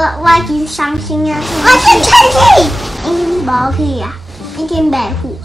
我我已经伤心啊！我是生气，已经无去啊，已经白付。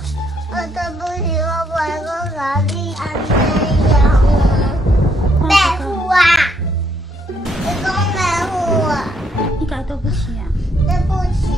我对不起，我不会跟哪里安那样。啊！你讲白付啊！你讲对不起啊！对不起。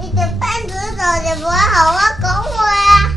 你的班主任就不会好好讲话啊！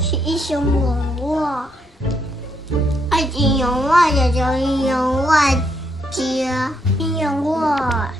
是想问我，爱情用我就就用我家，你用我。啊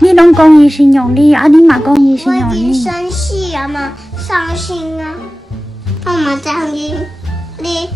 你！你拢讲伊形容你，啊你嘛讲伊形我容你。已经生气啊嘛，伤心啊，我嘛伤心，你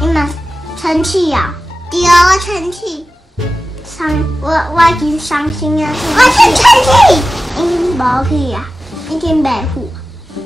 你嘛生气呀、对啊，我生气，伤我我已经伤心啊，我是生气，已经无去啊，已经白付，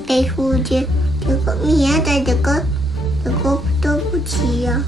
白付这这个明仔载这个这个对不起啊，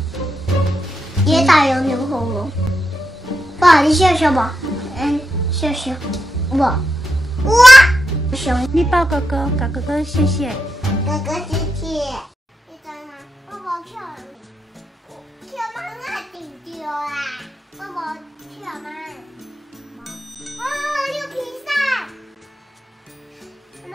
也打杨牛喉咙，爸，你笑笑吧，嗯，笑笑，我。我。行你抱哥哥，哥哥哥谢谢。哥哥姐姐，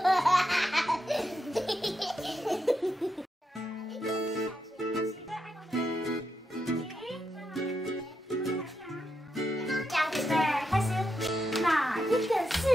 是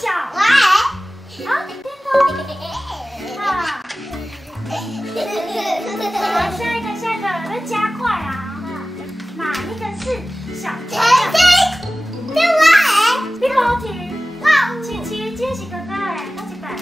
小喂。好，点头。好，好，下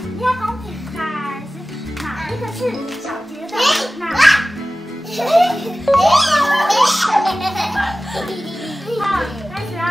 你要公平开始。哪一个是小杰的？哪？好，开始啊。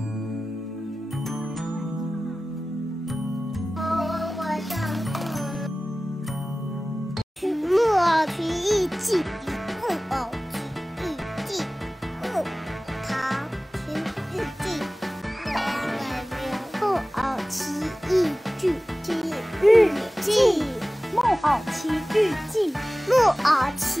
偶奇遇记，木偶奇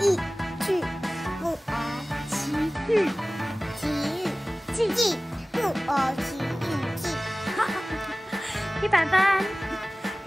遇记，木偶奇遇奇遇记，木偶奇遇记，一百分。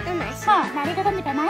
那么哦，哪里个都一百分？